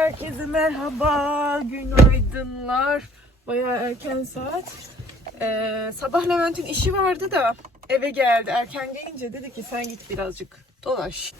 herkese merhaba, günaydınlar. Bayağı erken saat. Ee, sabah Levent'in işi vardı da eve geldi. Erken gelince dedi ki sen git birazcık dolaş.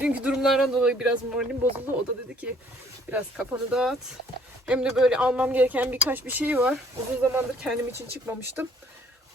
Dünkü durumlardan dolayı biraz moralim bozuldu. O da dedi ki biraz kafanı dağıt. Hem de böyle almam gereken birkaç bir şey var. Uzun zamandır kendim için çıkmamıştım.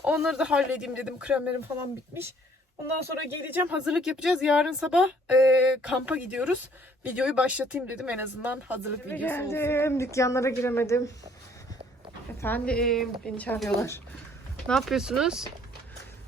Onları da halledeyim dedim. Kremlerim falan bitmiş. Ondan sonra geleceğim. Hazırlık yapacağız. Yarın sabah e, kampa gidiyoruz. Videoyu başlatayım dedim. En azından hazırlık videosu olsun. Geldim. Dükkanlara giremedim. Efendim. Beni çağırıyorlar. Ne yapıyorsunuz?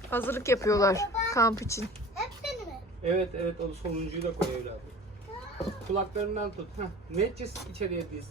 Hazırlık yapıyorlar kamp için. Evet evet o sonuncuyu da koy evladım. Kulaklarından tut. Heh. Netçe içeriye diz.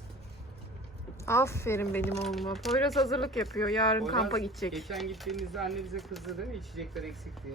Aferin benim oğluma. Poyraz hazırlık yapıyor. Yarın Poyraz, kampa gidecek. Geçen gittiğimizde anne bize kızdı değil mi? İçecekler eksik diye.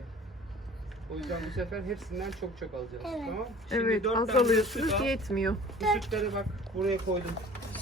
O yüzden bu sefer hepsinden çok çok alacağız. Tamam? Şimdi Evet dört az tane süt alıyorsunuz al. yetmiyor. Bu sütleri bak buraya koydum.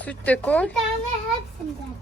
Süt de koy. tane hepsinden.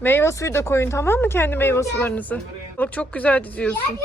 Meyve suyu da koyun tamam mı? Kendi meyve sularınızı. Buraya Bak çok güzel diziyorsun.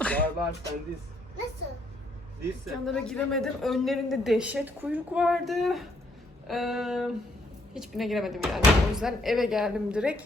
var var sen diz. Nasıl? Diz sen. Dükkanlara giremedim. Önlerinde dehşet kuyruk vardı. Ee, hiçbirine giremedim yani. O yüzden eve geldim direkt.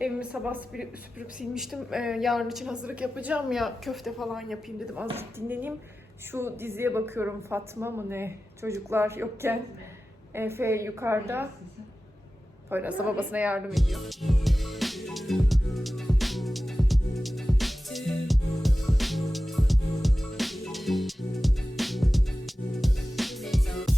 Evimi sabah süpürüp, süpürüp silmiştim. Ee, yarın için hazırlık yapacağım ya. Köfte falan yapayım dedim. Azıcık dinleneyim. Şu diziye bakıyorum. Fatma mı ne? Çocuklar yokken. Efe yukarıda. Poyraz'a babasına yardım ediyor.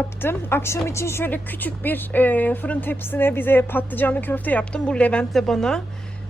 Yaptım. Akşam için şöyle küçük bir e, fırın tepsisine bize patlıcanlı köfte yaptım. Bu Levent'le bana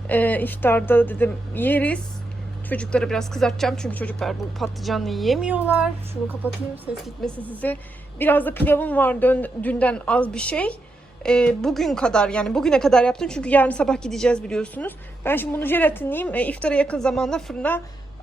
e, iftarda dedim yeriz. Çocuklara biraz kızartacağım çünkü çocuklar bu patlıcanlı yemiyorlar. Şunu kapatayım ses gitmesin size. Biraz da pilavım var dön, dünden az bir şey. E, bugün kadar yani bugüne kadar yaptım çünkü yarın sabah gideceğiz biliyorsunuz. Ben şimdi bunu jelatinleyeyim. E, iftara yakın zamanda fırına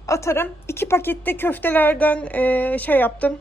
atarım. İki pakette köftelerden e, şey yaptım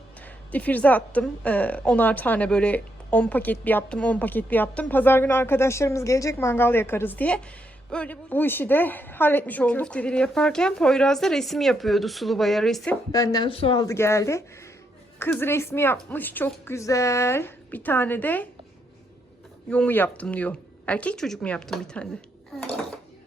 difrize attım. Ee, onar tane böyle 10 paket bir yaptım, 10 paket bir yaptım. Pazar günü arkadaşlarımız gelecek mangal yakarız diye. Böyle bu, bu işi de halletmiş olduk. Köfteleri yaparken Poyraz da resim yapıyordu sulu baya resim. Benden su aldı geldi. Kız resmi yapmış çok güzel. Bir tane de yomu yaptım diyor. Erkek çocuk mu yaptım bir tane?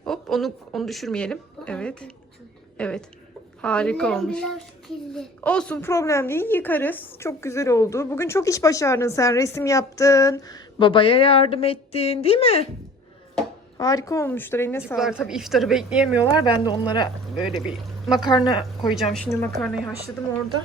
Hop onu onu düşürmeyelim. Evet. Evet. Harika olmuş. Biraz kirli. Olsun problem değil yıkarız. Çok güzel oldu. Bugün çok iş başardın sen. Resim yaptın. Babaya yardım ettin değil mi? Harika olmuşlar eline sağlık. tabii iftarı bekleyemiyorlar. Ben de onlara böyle bir makarna koyacağım. Şimdi makarnayı haşladım orada.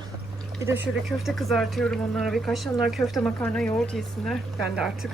Bir de şöyle köfte kızartıyorum onlara. Birkaç onlar köfte makarna yoğurt yesinler. Ben de artık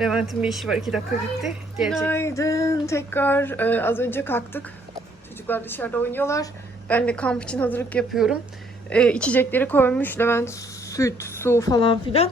Levent'in bir işi var. iki dakika gitti. Gelecek. Günaydın. Tekrar e, az önce kalktık. Çocuklar dışarıda oynuyorlar. Ben de kamp için hazırlık yapıyorum. E, içecekleri koymuş. Levent süt, su falan filan.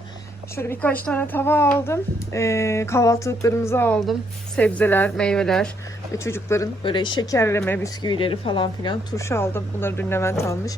Şöyle birkaç tane tava aldım. E, kahvaltılıklarımızı aldım. Sebzeler, meyveler ve çocukların böyle şekerleme bisküvileri falan filan. Turşu aldım. Bunları dün Levent almış.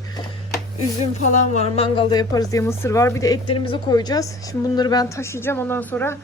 Üzüm falan var. Mangalda yaparız diye mısır var. Bir de etlerimizi koyacağız. Şimdi bunları ben taşıyacağım. Ondan sonra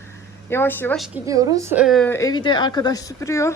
yavaş yavaş gidiyoruz. E, evi de arkadaş süpürüyor.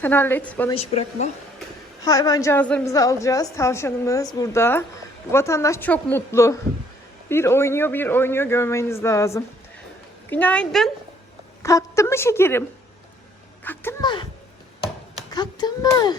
Sen hallet. Bana iş bırakma. Hayvancağızlarımızı alacağız. Tavşanımız burada. Bu vatandaş çok mutlu. Bir oynuyor bir oynuyor görmeniz lazım. Günaydın. Kalktın mı şekerim? Kalktın mı? Kalktın mı?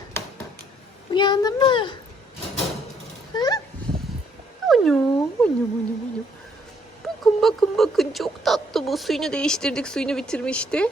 Uyandın mı? Hı? Anu, anu, anu, anu. Bakın bakın bakın çok tatlı bu. Suyunu değiştirdik. Suyunu bitirmişti.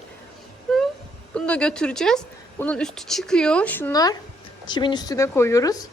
Bunu da götüreceğiz. Bunun üstü çıkıyor. Şunlar çimin üstüne koyuyoruz.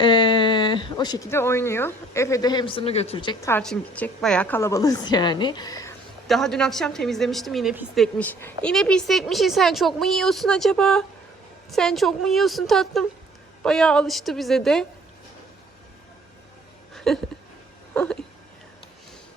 Ee, o şekilde oynuyor. Efe de hamsterını götürecek. Tarçın gidecek. Bayağı kalabalığız yani. Daha dün akşam temizlemiştim. Yine pisletmiş. Yine pisletmişsin. Sen çok mu yiyorsun acaba? Sen çok mu yiyorsun tatlım? Bayağı alıştı bize de.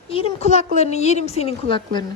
Yerim kulaklarını. Yerim senin kulaklarını.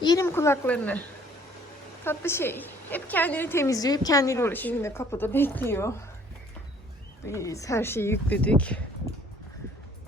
Yerim kulaklarını. Tatlı şey. Hep kendini temizliyor, hep kendiyle uğraşıyor. Şimdi kapıda bekliyor. Biz her şeyi yükledik.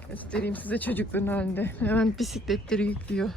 Göstereyim size çocukların halinde. Hemen bisikletleri yüklüyor.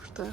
Burada.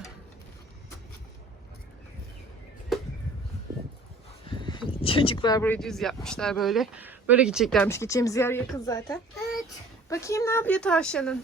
Çocuklar burayı düz yapmışlar böyle. Böyle gideceklermiş. Gideceğimiz yer yakın zaten. Evet. Bakayım ne yapıyor tavşanın.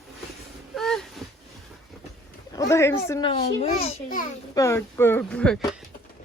Heh. O da hamsterını almış. Ben. Bak bak bak.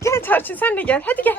Gel Tarçın sen de gel. Hadi gel.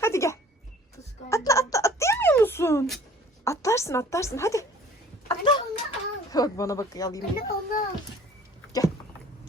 Hadi gel. Atla atla atlayamıyor musun? Atlarsın atlarsın hadi. Al. Bak bana bak alayım. Al.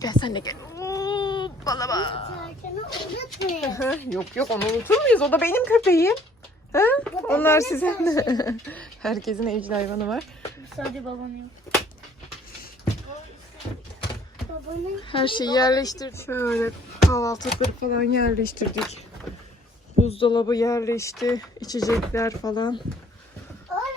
Gel sen de gel. Oo, bana bak. Yok yok onu unutur muyuz? O da benim köpeğim. Ha? Onlar çarşım. Herkesin evcil hayvanı var. Sadece babanın yok. Her şeyi yerleştirdik. Şöyle kahvaltılıkları falan yerleştirdik. Buzdolabı yerleşti. içecekler falan.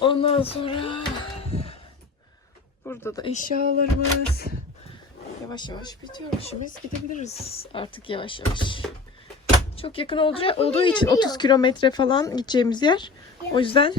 Ondan sonra burada da eşyalarımız. Yavaş yavaş bitiyor işimiz. Gidebiliriz artık yavaş yavaş. Çok yakın olacak Ama olduğu için yanıyor. 30 kilometre falan gideceğimiz yer. O yüzden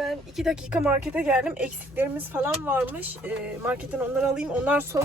ben 2 dakika markete geldim. Eksiklerimiz falan varmış. Ee, marketten onları alayım. Onlar son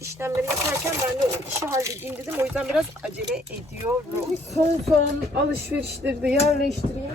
işlemleri yaparken ben de o işi halledeyim dedim. O yüzden biraz acele ediyorum. Son son alışverişleri de yerleştireyim.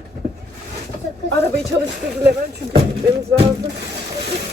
Arabayı çalıştırdı Levent çünkü gitmemiz lazım.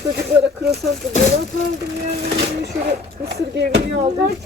Çocuklara krosantlı donat aldım yani. Şöyle mısır gevreği aldım.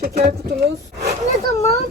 Şeker kutumuz. Ne zaman?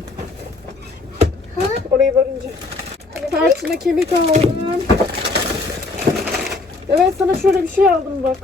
Ha? Oraya varınca. Tarçına kemik aldım. Evet sana şöyle bir şey aldım bak.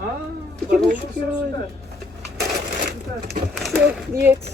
Aa, İki buçuk euro. süper. Diyet.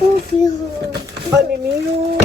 Of ya. Alüminyum.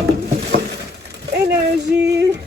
Enerji.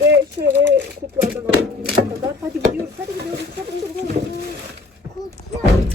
Ve şöyle kutulardan aldım. Bu kadar. Hadi gidiyoruz. Hadi gidiyoruz. Hadi gidiyoruz.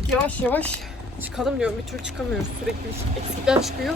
Yavaş yavaş çıkalım diyorum. Bir türlü çıkamıyoruz. Sürekli eksikler çıkıyor.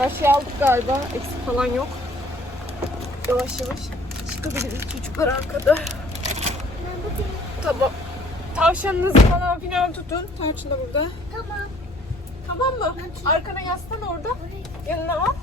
Her şeyi aldık galiba. Eksik falan yok. Yavaş yavaş çıkabiliriz. Çocuklar arkada. Tamam. Tavşanınızı falan filan tutun. Tarçın da burada. Tamam. Tamam mı? Arkana yaslan orada. Yanına al.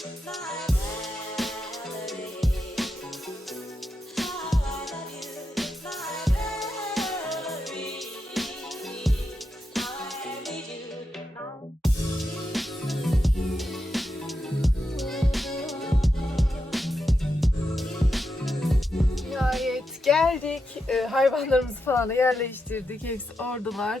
Ee, hayvanlarımızı falan da yerleştirdik. Hepsi oradalar.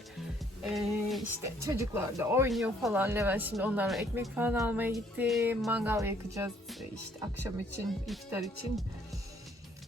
Ee, işte çocuklar da oynuyor falan. Levent şimdi onlarla ekmek falan almaya gitti. Mangal yakacağız e, işte akşam için, iftar için.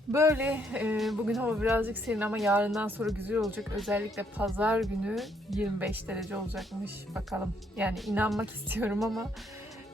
Böyle e, bugün hava birazcık serin ama yarından sonra güzel olacak. Özellikle pazar günü 25 derece olacakmış. Bakalım. Yani inanmak istiyorum ama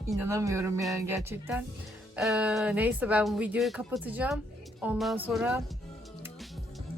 inanamıyorum yani gerçekten. Ee, neyse ben bu videoyu kapatacağım. Ondan sonra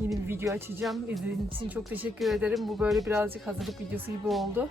yeni bir video açacağım. İzlediğiniz için çok teşekkür ederim. Bu böyle birazcık hazırlık videosu gibi oldu.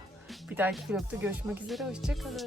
Bir dahaki vlogda görüşmek üzere. Hoşçakalın.